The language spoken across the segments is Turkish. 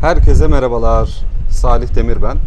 Herkese merhabalar. Salih Demir ben.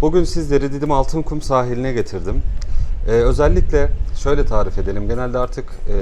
Bugün sizleri Didim Altınkum sahiline getirdim. Ee, özellikle şöyle tarif edelim. Genelde artık e,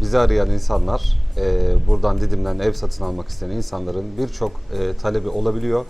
bizi arayan insanlar, e, buradan Didim'den ev satın almak isteyen insanların birçok e, talebi olabiliyor.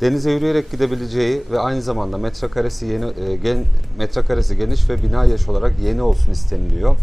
Denize yürüyerek gidebileceği ve aynı zamanda metrekaresi yeni e, gen, metrekaresi geniş ve bina yaş olarak yeni olsun isteniliyor.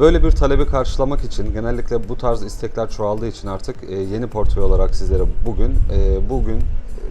Böyle bir talebi karşılamak için genellikle bu tarz istekler çoğaldığı için artık e, yeni portföy olarak sizlere bugün e, bugün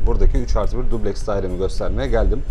buradaki 3 artı 1 dubleks dairemi göstermeye geldim.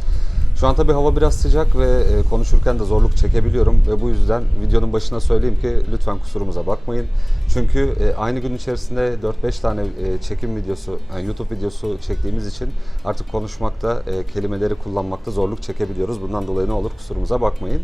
Şu an tabii hava biraz sıcak ve e, konuşurken de zorluk çekebiliyorum ve bu yüzden videonun başına söyleyeyim ki lütfen kusurumuza bakmayın. Çünkü e, aynı gün içerisinde 4-5 tane e, çekim videosu, yani YouTube videosu çektiğimiz için artık konuşmakta, kelimeleri kullanmakta zorluk çekebiliyoruz. Bundan dolayı ne olur kusurumuza bakmayın.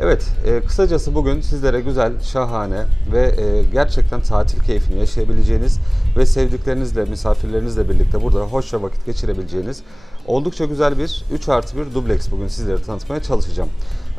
Evet, e, kısacası bugün sizlere güzel, şahane ve e, gerçekten tatil keyfini yaşayabileceğiniz ve sevdiklerinizle, misafirlerinizle birlikte burada hoşça vakit geçirebileceğiniz oldukça güzel bir 3 artı 1 dubleks bugün sizlere tanıtmaya çalışacağım.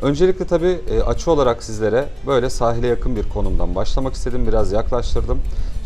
Öncelikle tabii e, açı olarak sizlere böyle sahile yakın bir konumdan başlamak istedim, biraz yaklaştırdım.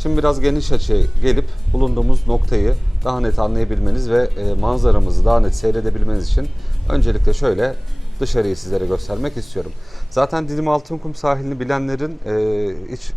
Şimdi biraz geniş açıya gelip bulunduğumuz noktayı daha net anlayabilmeniz ve e, manzaramızı daha net seyredebilmeniz için öncelikle şöyle dışarıyı sizlere göstermek istiyorum. Zaten Didim Altınkum sahilini bilenlerin e, hiç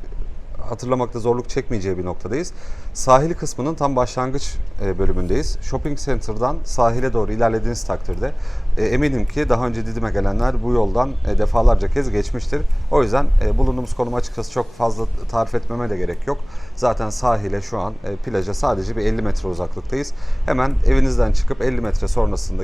hatırlamakta zorluk çekmeyeceği bir noktadayız. Sahil kısmının tam başlangıç e, bölümündeyiz. Shopping Center'dan sahile doğru ilerlediğiniz takdirde e, eminim ki daha önce Didim'e gelenler bu yoldan e, defalarca kez geçmiştir. O yüzden bulunduğumuz konum açıkçası çok fazla tarif etmeme de gerek yok. Zaten sahile şu an plaja sadece bir 50 metre uzaklıktayız. Hemen evinizden çıkıp 50 metre sonrasında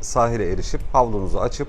sahile erişip havlunuzu açıp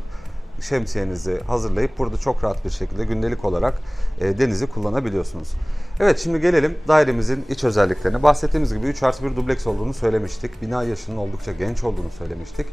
şemsiyenizi hazırlayıp burada çok rahat bir şekilde gündelik olarak e, denizi kullanabiliyorsunuz. Evet şimdi gelelim dairemizin iç özelliklerine. Bahsettiğimiz gibi 3 artı 1 dubleks olduğunu söylemiştik. Bina yaşının oldukça genç olduğunu söylemiştik.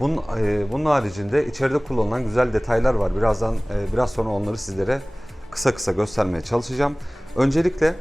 Bunun, e, bunun haricinde içeride kullanılan güzel detaylar var. Birazdan e, biraz sonra onları sizlere kısa kısa göstermeye çalışacağım. Öncelikle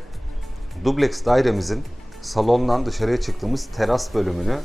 dubleks dairemizin salondan dışarıya çıktığımız teras bölümünü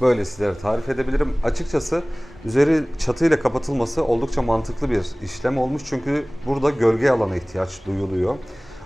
böyle sizlere tarif edebilirim. Açıkçası üzeri çatıyla kapatılması oldukça mantıklı bir işlem olmuş çünkü burada gölge alana ihtiyaç duyuluyor.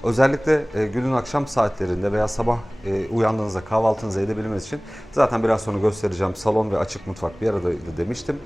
Özellikle e, günün akşam saatlerinde veya sabah e, uyandığınızda kahvaltınızı edebilmeniz için zaten biraz sonra göstereceğim salon ve açık mutfak bir aradaydı demiştim.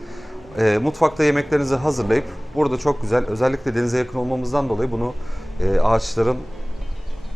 E, mutfakta yemeklerinizi hazırlayıp burada çok güzel özellikle denize yakın olmamızdan dolayı bunu e, ağaçların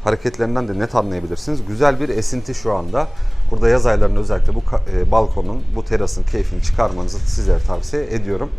hareketlerinden de net anlayabilirsiniz. Güzel bir esinti şu anda. Burada yaz aylarında özellikle bu e, balkonun, bu terasın keyfini çıkarmanızı sizlere tavsiye ediyorum.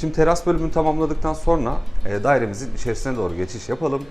Şimdi teras bölümünü tamamladıktan sonra e, dairemizin içerisine doğru geçiş yapalım.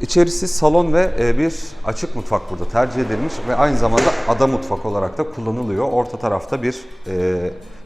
İçerisi salon ve e, bir açık mutfak burada tercih edilmiş ve aynı zamanda ada mutfak olarak da kullanılıyor. Orta tarafta bir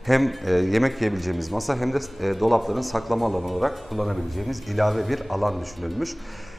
hem yemek yiyebileceğimiz masa hem de dolapların saklama alanı olarak kullanabileceğimiz ilave bir alan düşünülmüş.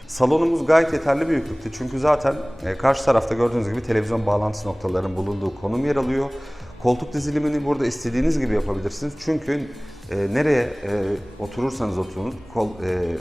Salonumuz gayet yeterli büyüklükte çünkü zaten e, karşı tarafta gördüğünüz gibi televizyon bağlantısı noktalarının bulunduğu konum yer alıyor. Koltuk dizilimini burada istediğiniz gibi yapabilirsiniz. Çünkü e, nereye e, oturursanız oturun, kol, e,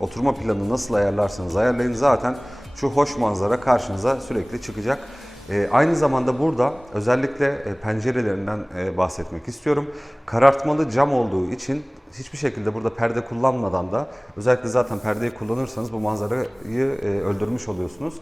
oturma planını nasıl ayarlarsanız ayarlayın zaten şu hoş manzara karşınıza sürekli çıkacak. E, aynı zamanda burada özellikle e, pencerelerinden e, bahsetmek istiyorum. Karartmalı cam olduğu için hiçbir şekilde burada perde kullanmadan da özellikle zaten perdeyi kullanırsanız bu manzarayı e, öldürmüş oluyorsunuz.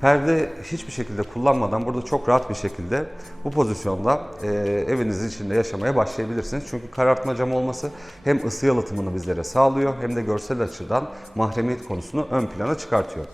Perde hiçbir şekilde kullanmadan burada çok rahat bir şekilde bu pozisyonda e, evinizin içinde yaşamaya başlayabilirsiniz. Çünkü karartma cam olması hem ısı yalıtımını bizlere sağlıyor hem de görsel açıdan mahremiyet konusunu ön plana çıkartıyor.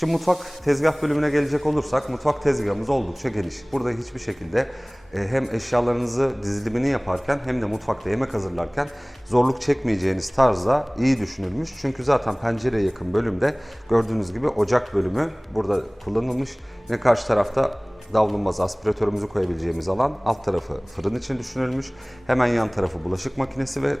Şimdi mutfak tezgah bölümüne gelecek olursak mutfak tezgahımız oldukça geniş. Burada hiçbir şekilde e, hem eşyalarınızı dizilimini yaparken hem de mutfakta yemek hazırlarken zorluk çekmeyeceğiniz tarzda iyi düşünülmüş. Çünkü zaten pencereye yakın bölümde gördüğünüz gibi ocak bölümü burada kullanılmış. Ve karşı tarafta davlumbaz aspiratörümüzü koyabileceğimiz alan. Alt tarafı fırın için düşünülmüş. Hemen yan tarafı bulaşık makinesi ve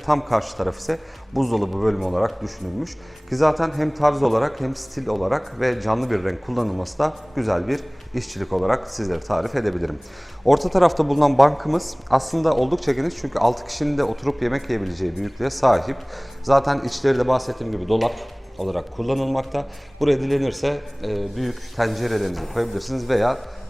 tam karşı taraf ise buzdolabı bölümü olarak düşünülmüş. Ki zaten hem tarz olarak hem stil olarak ve canlı bir renk kullanılması da güzel bir işçilik olarak sizlere tarif edebilirim. Orta tarafta bulunan bankımız aslında oldukça geniş çünkü 6 kişinin de oturup yemek yiyebileceği büyüklüğe sahip. Zaten içleri de bahsettiğim gibi dolap olarak kullanılmakta. Buraya dilenirse e, büyük tencerelerinizi koyabilirsiniz veya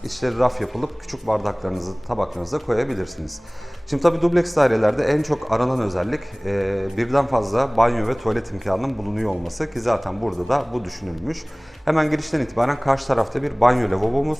içleri raf yapılıp küçük bardaklarınızı, tabaklarınızı koyabilirsiniz. Şimdi tabii dubleks dairelerde en çok aranan özellik e, birden fazla banyo ve tuvalet imkanının bulunuyor olması ki zaten burada da bu düşünülmüş. Hemen girişten itibaren karşı tarafta bir banyo lavabomuz,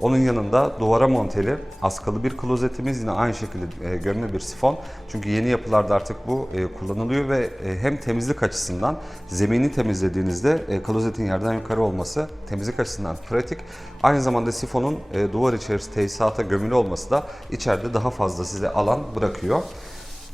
Onun yanında duvara monteli askılı bir klozetimiz yine aynı şekilde e, gömme bir sifon. Çünkü yeni yapılarda artık bu e, kullanılıyor ve e, hem temizlik açısından zemini temizlediğinizde klozetin yerden yukarı olması temizlik açısından pratik. Aynı zamanda sifonun duvar içerisi tesisata gömülü olması da içeride daha fazla size alan bırakıyor.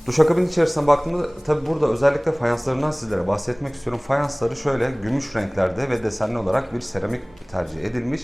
Duşakabin içerisine baktığımda tabi burada özellikle fayanslarından sizlere bahsetmek istiyorum. Fayansları şöyle gümüş renklerde ve desenli olarak bir seramik tercih edilmiş.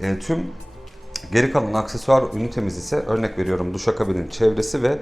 E, tüm geri kalan aksesuar ünitemiz ise örnek veriyorum duşakabinin çevresi ve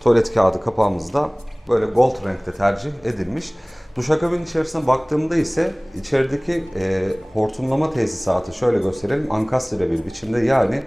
tuvalet kağıdı kapağımızda böyle gold renkte tercih edilmiş. Duşakabin içerisine baktığımda ise içerideki e, hortumlama tesisatı şöyle gösterelim ankastre bir biçimde yani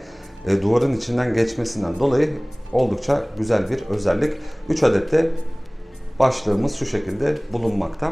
e, duvarın içinden geçmesinden dolayı oldukça güzel bir özellik. 3 adet de başlığımız şu şekilde bulunmakta.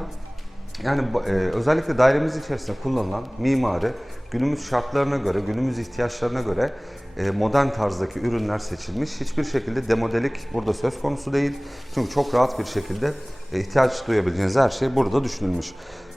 Yani e, özellikle dairemiz içerisinde kullanılan mimari günümüz şartlarına göre, günümüz ihtiyaçlarına göre e, modern tarzdaki ürünler seçilmiş. Hiçbir şekilde demodelik burada söz konusu değil. Çünkü çok rahat bir şekilde e, ihtiyaç duyabileceğiniz her şey burada düşünülmüş.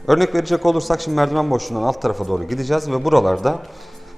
Örnek verecek olursak şimdi merdiven boşluğundan alt tarafa doğru gideceğiz ve buralarda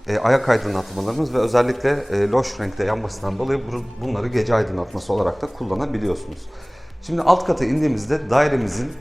e, ayak aydınlatmalarımız ve özellikle e, loş renkte yanmasından dolayı bu- bunları gece aydınlatması olarak da kullanabiliyorsunuz. Şimdi alt kata indiğimizde dairemizin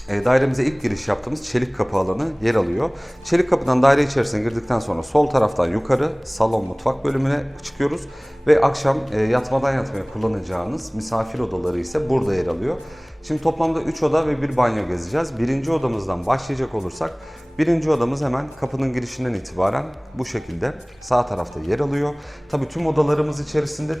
dairemize ilk giriş yaptığımız çelik kapı alanı yer alıyor. Çelik kapıdan daire içerisine girdikten sonra sol taraftan yukarı salon mutfak bölümüne çıkıyoruz ve akşam e, yatmadan yatmaya kullanacağınız misafir odaları ise burada yer alıyor. Şimdi toplamda 3 oda ve bir banyo gezeceğiz. Birinci odamızdan başlayacak olursak birinci odamız hemen kapının girişinden itibaren bu şekilde sağ tarafta yer alıyor. Tabii tüm odalarımız içerisinde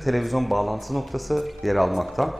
televizyon bağlantı noktası yer almakta.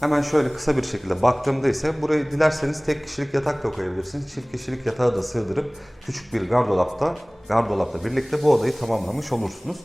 Hemen şöyle kısa bir şekilde baktığımda ise burayı dilerseniz tek kişilik yatak da koyabilirsiniz. Çift kişilik yatağı da sığdırıp küçük bir gardolapta, gardolapla birlikte bu odayı tamamlamış olursunuz.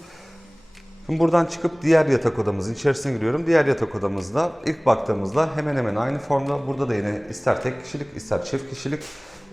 Şimdi buradan çıkıp diğer yatak odamızın içerisine giriyorum. Diğer yatak odamızda ilk baktığımızda hemen hemen aynı formda. Burada da yine ister tek kişilik ister çift kişilik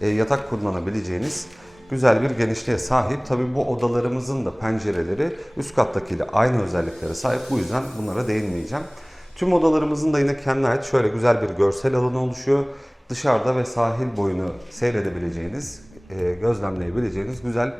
e, yatak kullanabileceğiniz güzel bir genişliğe sahip. Tabi bu odalarımızın da pencereleri üst kattakiyle aynı özelliklere sahip. Bu yüzden bunlara değinmeyeceğim. Tüm odalarımızın da yine kendine ait şöyle güzel bir görsel alanı oluşuyor. Dışarıda ve sahil boyunu seyredebileceğiniz, e, gözlemleyebileceğiniz güzel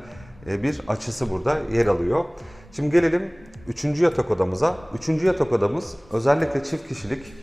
e, bir açısı burada yer alıyor. Şimdi gelelim üçüncü yatak odamıza. Üçüncü yatak odamız özellikle çift kişilik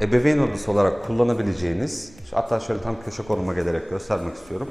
ebeveyn odası olarak kullanabileceğiniz, hatta şöyle tam köşe konuma gelerek göstermek istiyorum.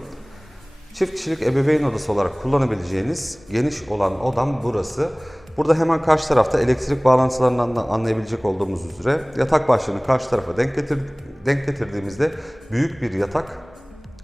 Çift kişilik ebeveyn odası olarak kullanabileceğiniz geniş olan odam burası. Burada hemen karşı tarafta elektrik bağlantılarından da anlayabilecek olduğumuz üzere yatak başlığını karşı tarafa denk, getir, denk getirdiğimizde büyük bir yatak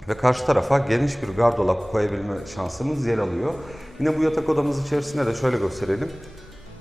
ve karşı tarafa geniş bir gardırop koyabilme şansımız yer alıyor. Yine bu yatak odamız içerisinde de şöyle gösterelim.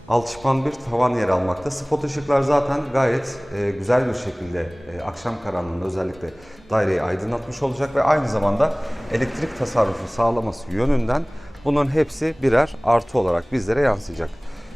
Alçıpan bir tavan yer almakta. Spot ışıklar zaten gayet e, güzel bir şekilde e, akşam karanlığında özellikle daireyi aydınlatmış olacak ve aynı zamanda elektrik tasarrufu sağlaması yönünden bunların hepsi birer artı olarak bizlere yansıyacak.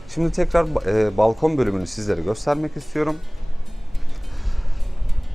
Şimdi tekrar e, balkon bölümünü sizlere göstermek istiyorum.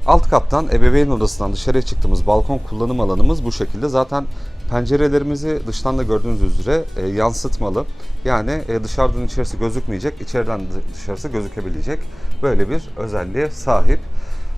Alt kattan ebeveyn odasından dışarıya çıktığımız balkon kullanım alanımız bu şekilde. Zaten pencerelerimizi dıştan da gördüğünüz üzere e, yansıtmalı. Yani e, dışarıdan içerisi gözükmeyecek, içeriden dı- dışarısı gözükebilecek böyle bir özelliğe sahip.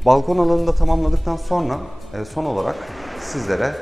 Balkon alanını da tamamladıktan sonra e, son olarak sizlere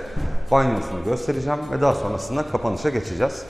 banyosunu göstereceğim ve daha sonrasında kapanışa geçeceğiz.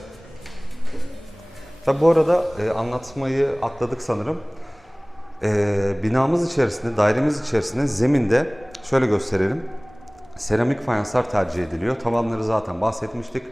Tabi bu arada e, anlatmayı atladık sanırım. Ee, binamız içerisinde, dairemiz içerisinde zeminde şöyle gösterelim. Seramik fayanslar tercih ediliyor. Tavanları zaten bahsetmiştik.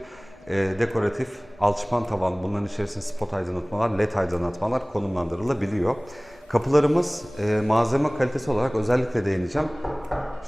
Ee, dekoratif alçıpan tavan, bunların içerisinde spot aydınlatmalar, led aydınlatmalar konumlandırılabiliyor. Kapılarımız e, malzeme kalitesi olarak özellikle değineceğim.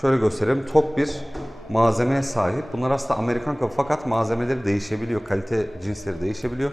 Şöyle göstereyim. Tok bir malzemeye sahip. Bunlar aslında Amerikan kapı fakat malzemeleri değişebiliyor. Kalite cinsleri değişebiliyor.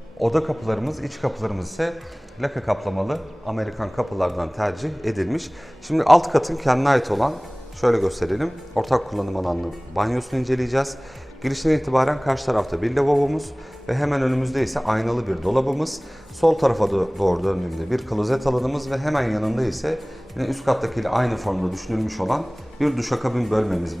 Oda kapılarımız, iç kapılarımız ise laka kaplamalı Amerikan kapılardan tercih edilmiş. Şimdi alt katın kendine ait olan şöyle gösterelim. Ortak kullanım alanlı banyosunu inceleyeceğiz. Girişten itibaren karşı tarafta bir lavabomuz ve hemen önümüzde ise aynalı bir dolabımız. Sol tarafa do- doğru döndüğümde bir klozet alanımız ve hemen yanında ise yine üst kattakiyle aynı formda düşünülmüş olan bir duşakabin bölmemiz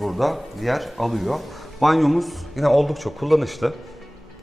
burada yer alıyor. Banyomuz yine oldukça kullanışlı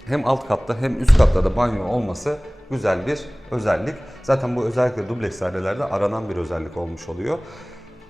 hem alt katta hem üst katta da banyo olması güzel bir özellik. Zaten bu özellikle dubleks dairelerde aranan bir özellik olmuş oluyor.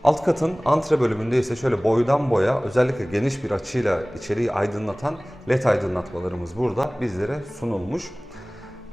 Alt katın antre bölümünde ise şöyle boydan boya özellikle geniş bir açıyla içeriği aydınlatan led aydınlatmalarımız burada bizlere sunulmuş.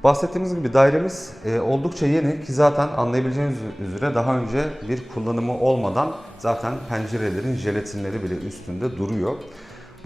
Bahsettiğimiz gibi dairemiz e, oldukça yeni ki zaten anlayabileceğiniz üzere daha önce bir kullanımı olmadan zaten pencerelerin jelatinleri bile üstünde duruyor.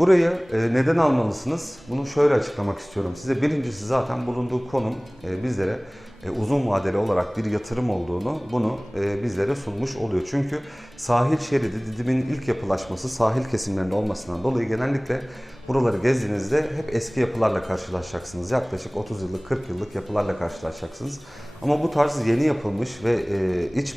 Burayı e, neden almalısınız? Bunu şöyle açıklamak istiyorum size. Birincisi zaten bulunduğu konum e, bizlere e, uzun vadeli olarak bir yatırım olduğunu bunu bizlere sunmuş oluyor. Çünkü sahil şeridi Didim'in ilk yapılaşması sahil kesimlerinde olmasından dolayı genellikle buraları gezdiğinizde hep eski yapılarla karşılaşacaksınız. Yaklaşık 30 yıllık 40 yıllık yapılarla karşılaşacaksınız. Ama bu tarz yeni yapılmış ve iç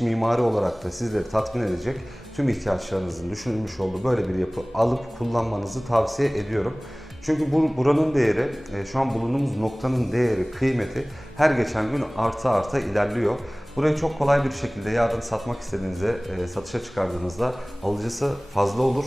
mimari olarak da sizleri tatmin edecek tüm ihtiyaçlarınızın düşünülmüş olduğu böyle bir yapı alıp kullanmanızı tavsiye ediyorum. Çünkü bu, buranın değeri, e, şu an bulunduğumuz noktanın değeri, kıymeti her geçen gün arta arta ilerliyor. Burayı çok kolay bir şekilde yarın satmak istediğinizde, e, satışa çıkardığınızda alıcısı fazla olur.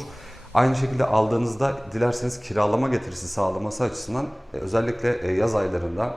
Aynı şekilde aldığınızda dilerseniz kiralama getirisi sağlaması açısından e, özellikle yaz aylarında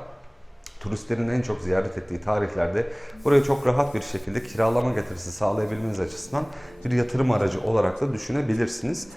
turistlerin en çok ziyaret ettiği tarihlerde burayı çok rahat bir şekilde kiralama getirisi sağlayabilmeniz açısından bir yatırım aracı olarak da düşünebilirsiniz.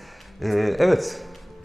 Ee, evet,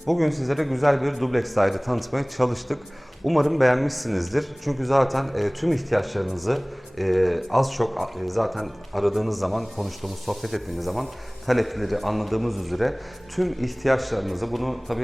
bugün sizlere güzel bir dubleks daire tanıtmaya çalıştık. Umarım beğenmişsinizdir. Çünkü zaten e, tüm ihtiyaçlarınızı e, az çok e, zaten aradığınız zaman, konuştuğumuz, sohbet ettiğimiz zaman talepleri anladığımız üzere tüm ihtiyaçlarınızı bunu tabi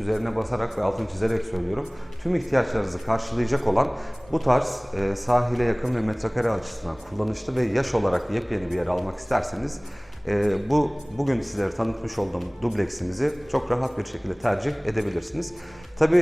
üzerine basarak ve altını çizerek söylüyorum. Tüm ihtiyaçlarınızı karşılayacak olan bu tarz e, sahile yakın ve metrekare açısından kullanışlı ve yaş olarak yepyeni bir yer almak isterseniz e, bu bugün sizlere tanıtmış olduğum dubleksimizi çok rahat bir şekilde tercih edebilirsiniz. Tabi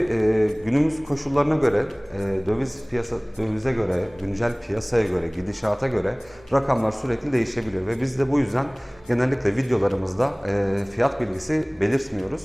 günümüz koşullarına göre, e, döviz piyasa dövize göre, güncel piyasaya göre, gidişata göre rakamlar sürekli değişebiliyor ve biz de bu yüzden genellikle videolarımızda e, fiyat bilgisi belirtmiyoruz.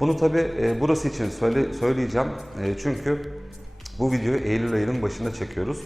Bunu tabi burası için söyle, söyleyeceğim E, çünkü bu videoyu Eylül ayının başında çekiyoruz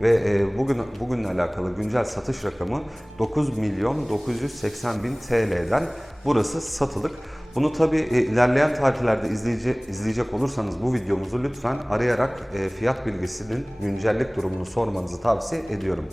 ve e, bugün bugünle alakalı güncel satış rakamı 9 milyon 980 bin TL'den burası satılık. Bunu tabi ilerleyen tarihlerde izleyici, izleyecek olursanız bu videomuzu lütfen arayarak e, fiyat bilgisinin güncellik durumunu sormanızı tavsiye ediyorum.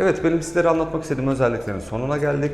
Evet benim sizlere anlatmak istediğim özelliklerin sonuna geldik.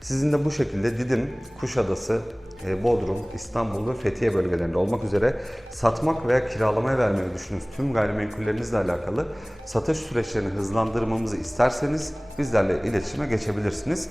Sizin de bu şekilde Didim, Kuşadası, e, Bodrum, İstanbul ve Fethiye bölgelerinde olmak üzere satmak veya kiralamaya vermeyi düşündüğünüz tüm gayrimenkullerinizle alakalı satış süreçlerini hızlandırmamızı isterseniz bizlerle iletişime geçebilirsiniz.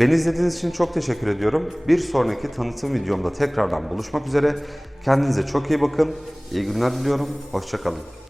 Beni izlediğiniz için çok teşekkür ediyorum. Bir sonraki tanıtım videomda tekrardan buluşmak üzere. Kendinize çok iyi bakın. İyi günler diliyorum. Hoşçakalın.